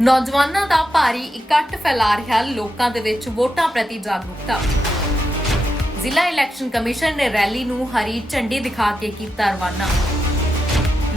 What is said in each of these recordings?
ਨੌਜਵਾਨਾਂ ਦਾ ਭਾਰੀ ਇਕੱਠ ਫੈਲਾ ਰਿਹਾ ਲੋਕਾਂ ਦੇ ਵਿੱਚ ਵੋਟਾਂ ਪ੍ਰਤੀ ਜਾਗਰੂਕਤਾ। ਜ਼ਿਲ੍ਹਾ ਇਲੈਕਸ਼ਨ ਕਮਿਸ਼ਨ ਨੇ ਰੈਲੀ ਨੂੰ ਹਰੀ ਝੰਡੀ ਦਿਖਾ ਕੇ ਕੀਤਾ ਰਵਾਨਾ।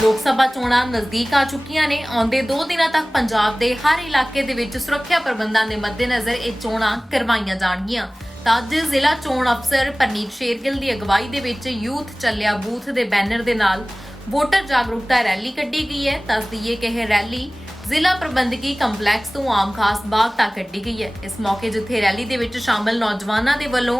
ਲੋਕ ਸਭਾ ਚੋਣਾਂ ਨਜ਼ਦੀਕ ਆ ਚੁੱਕੀਆਂ ਨੇ। ਆਉਂਦੇ 2 ਦਿਨਾਂ ਤੱਕ ਪੰਜਾਬ ਦੇ ਹਰ ਇਲਾਕੇ ਦੇ ਵਿੱਚ ਸੁਰੱਖਿਆ ਪ੍ਰਬੰਧਾਂ ਦੇ ਮੱਦੇਨਜ਼ਰ ਇਹ ਚੋਣਾਂ ਕਰਵਾਈਆਂ ਜਾਣਗੀਆਂ। ਤਾਂ ਅੱਜ ਜ਼ਿਲ੍ਹਾ ਚੋਣ ਅਫਸਰ ਪਰਨੀਤ ਸ਼ੇਰਗਿੱਲ ਦੀ ਅਗਵਾਈ ਦੇ ਵਿੱਚ ਯੂਥ ਚੱਲਿਆ ਬੂਥ ਦੇ ਬੈਨਰ ਦੇ ਨਾਲ ਵੋਟਰ ਜਾਗਰੂਕਤਾ ਰੈਲੀ ਕੱਢੀ ਗਈ ਹੈ। ਦੱਸ ਦਈਏ ਕਿ ਇਹ ਰੈਲੀ ਜ਼ਿਲ੍ਹਾ ਪ੍ਰਬੰਧਕੀ ਕੰਪਲੈਕਸ ਤੋਂ ਆਮ ਖਾਸ ਬਾਗ ਤੱਕ ਕੱਢੀ ਗਈ ਹੈ। ਇਸ ਮੌਕੇ ਜਿੱਥੇ ਰੈਲੀ ਦੇ ਵਿੱਚ ਸ਼ਾਮਲ ਨੌਜਵਾਨਾਂ ਦੇ ਵੱਲੋਂ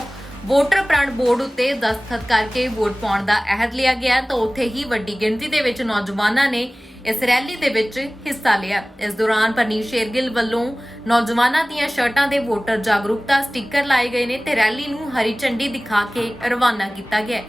ਵੋਟਰ ਪ੍ਰਣ ਬੋਰਡ ਉੱਤੇ ਦਸਤਖਤ ਕਰਕੇ ਵੋਟ ਪਾਉਣ ਦਾ ਅਹਿਦ ਲਿਆ ਗਿਆ ਤਾਂ ਉੱਥੇ ਹੀ ਵੱਡੀ ਗਿਣਤੀ ਦੇ ਵਿੱਚ ਨੌਜਵਾਨਾਂ ਨੇ ਇਸ ਰੈਲੀ ਦੇ ਵਿੱਚ ਹਿੱਸਾ ਲਿਆ ਇਸ ਦੌਰਾਨ ਪਰਨੀਤ ਸ਼ੇਰਗਿੱਲ ਵੱਲੋਂ ਨੌਜਵਾਨਾਂ ਦੀਆਂ ਸ਼ਰਟਾਂ ਦੇ ਵੋਟਰ ਜਾਗਰੂਕਤਾ ਸਟicker ਲਾਏ ਗਏ ਨੇ ਤੇ ਰੈਲੀ ਨੂੰ ਹਰੀ ਝੰਡੀ ਦਿਖਾ ਕੇ ਰਵਾਨਾ ਕੀਤਾ ਗਿਆ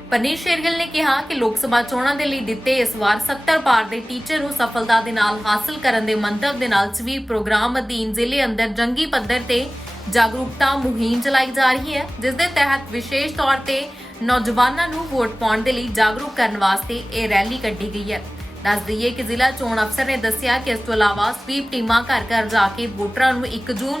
ਹੈ। ਪਰਨੀਤ ਨੇ ਕਿਹਾ ਕਿ ਲੋਕ ਸਭਾ ਚੋਣਾਂ ਦੇ ਲਈ ਦਿੱਤੇ ਇਸ ਵਾਰ 70 ਪਾਰ ਦੇ ਟੀਚਰ ਨੂੰ ਸਫਲਤਾ ਦੇ ਨਾਲ ਹਾਸਲ ਕਰਨ ਦੇ ਮੰਤਵ ਦੇ ਨਾਲ ਸਵੀਪ ਪ੍ਰੋਗਰਾਮ ਅਧੀਨ ਜ਼ਿਲ੍ਹੇ ਅੰਦਰ ਜੰਗੀ ਪੱਧਰ ਤੇ ਜਾਗਰੂਕਤਾ ਮੁਹਿੰਮ ਚਲਾਈ ਜਾ ਰਹੀ ਹੈ, ਜਿਸ ਦੇ ਤਹਿਤ ਵਿਸ਼ੇਸ਼ ਤੌਰ ਤੇ ਨੌਜਵਾਨਾਂ ਨੂੰ ਵੋਟ ਪਾਉਣ ਦੇ ਲਈ ਜਾਗਰੂਕ ਕਰਨ ਵਾਸਤੇ ਇਹ ਰੈਲੀ ਕੱਢੀ ਗਈ ਹੈ ਦੱਸ ਦਈਏ ਕਿ ਜ਼ਿਲ੍ਹਾ ਚੋਣ ਅਫਸਰ ਨੇ ਦੱਸਿਆ ਕਿ ਇਸ ਤੋਂ ਇਲਾਵਾ ਸਵੀਪ ਟੀਮਾਂ ਘਰ ਘਰ ਜਾ ਕੇ ਵੋਟਰਾਂ ਨੂੰ 1 ਜੂਨ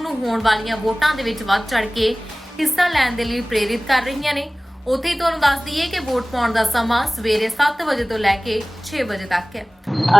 ਨੂੰ ਹੋਣ ਵਾਲੀਆਂ ਵੋਟਾਂ ਦੇ ਵਿੱਚ ਵੱਧ ਚੜ ਕੇ ਹਿੱਸਾ ਲੈਣ ਦੇ ਲਈ ਪ੍ਰੇਰਿਤ ਕਰ ਰਹੀਆਂ ਨੇ ਉੱਥੇ ਹੀ ਤੁਹਾਨੂੰ ਦੱਸ ਦਈਏ ਕਿ ਵੋਟ ਪਾਉਣ ਦਾ ਸਮਾਂ ਸਵੇਰੇ 7 ਵਜੇ ਤੋਂ ਲੈ ਕੇ 6 ਵਜੇ ਤੱਕ ਹੈ।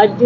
ਅੱਜ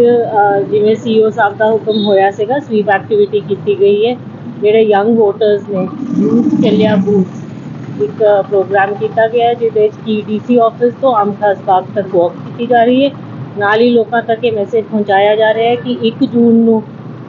ਜਿਵੇਂ ਸੀਓ ਸਾਹਿਬ ਦਾ ਹੁਕਮ ਹੋਇਆ ਸੀਗਾ ਸਵੀਪ ਐਕਟੀਵਿਟੀ ਕੀਤੀ ਗਈ ਹੈ। ਜਿਹੜੇ ਯੰਗ ਵੋਟਰਸ ਨੇ ਯੂਥ ਚੱਲਿਆ ਬੂਥ ਇੱਕ ਪ੍ਰੋਗਰਾਮ ਕੀਤਾ ਗਿਆ ਹੈ, ਜਿਹਦੇ ਵਿੱਚ ਕੀ ਡੀਸੀ ਆਫਿਸ ਤੋਂ ਆਮ ਖਾਸ ਬਾਗ ਤੱਕ ਵਾਕ ਕੀਤੀ ਜਾ ਰਹੀ ਹੈ। ਨਾਲ ਹੀ ਲੋਕਾਂ ਤੱਕ ਇਹ ਮੈਸੇਜ ਪਹੁੰਚਾਇਆ ਜਾ ਰਿਹਾ ਹੈ ਕਿ 1 ਜੂਨ ਨੂੰ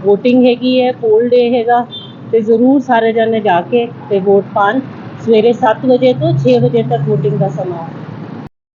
VOTING ਹੈਗੀ ਹੈ ਪੋਲ ਡੇ ਹੈਗਾ, ਤੇ ਜ਼ਰੂਰ ਸਾਰੇ ਜਣੇ ਜਾ ਕੇ ਤੇ ਵੋਟ ਪਾਣ ਸਵੇਰੇ 7 ਵਜੇ ਤੋਂ 6 ਵਜੇ ਤੱਕ VOTING ਦਾ ਸਮਾਂ ਹੈ।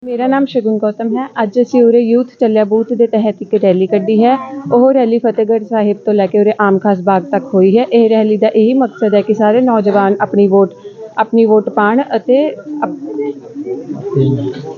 ਮੇਰਾ ਨਾਮ ਸ਼ਗੁਨ ਗੌਤਮ ਹੈ। ਅੱਜ ਅਸੀਂ ਉਰੇ ਯੂਥ ਚੱਲਿਆ ਬੂਥ ਦੇ ਤਹਿਤ ਇੱਕ ਰੈਲੀ ਕੱਢੀ ਹੈ। ਉਹ ਰੈਲੀ ਫਤਿਹਗੜ੍ਹ ਸਾਹਿਬ ਤੋਂ ਲੈ ਕੇ ਉਰੇ ਆਮ ਖਾਸ ਬਾਗ ਤੱਕ ਹੋਈ ਹੈ। ਇਹ ਰੈਲੀ ਦਾ ਇਹੀ ਮਕਸਦ ਹੈ ਕਿ ਸਾਰੇ ਨੌਜਵਾਨ ਆਪਣੀ ਵੋਟ ਆਪਣੀ ਵੋਟ ਪਾਣ ਅਤੇ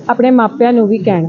ਆਪਣੇ ਮਾਪਿਆਂ ਨੂੰ ਵੀ ਕਹਿਣ।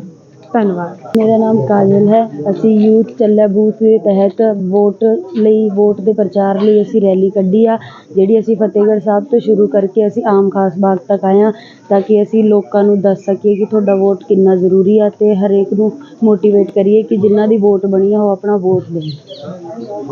ਧੰਨਵਾਦ। ਮੇਰਾ ਨਾਮ ਕਾਜਲ ਹੈ। ਅਸੀਂ ਯੂਥ ਚੱਲਿਆ ਬੂਥ ਦੇ ਤਹਿਤ ਵੋਟ ਲਈ, ਵੋਟ ਦੇ ਪ੍ਰਚਾਰ ਲਈ ਅਸੀਂ ਰੈਲੀ ਕੱਢੀ ਆ, ਜਿਹੜੀ ਅਸੀਂ ਫਤਿਹਗੜ੍ਹ ਸਾਹਿਬ ਤੋਂ ਸ਼ੁਰੂ ਕਰਕੇ ਅਸੀਂ ਆਮ ਖਾਸ ਬਾਗ ਤੱਕ ਆਏ ਹਾਂ, ਤਾਂ ਕਿ ਅਸੀਂ ਲੋਕਾਂ ਨੂੰ ਦੱਸ ਸਕੀਏ ਕਿ ਤੁਹਾਡਾ ਵੋਟ ਕਿੰਨਾ ਜ਼ਰੂਰੀ ਆ ਤੇ ਹਰੇਕ ਨੂੰ ਮੋਟੀਵੇਟ ਕਰੀਏ ਕਿ ਜਿਨ੍ਹਾਂ ਦੀ ਵੋਟ ਬਣੀ ਆ ਉਹ ਆਪਣਾ ਵੋਟ ਦੇਣ।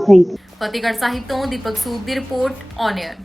ਥੈਂਕ ਯੂ ਫਤਿਹਗੜ੍ਹ ਸਾਹਿਬ ਤੋਂ ਦੀਪਕ ਸੂਦ ਦੀ ਰਿਪੋਰਟ ਔਨ 에ਅਰ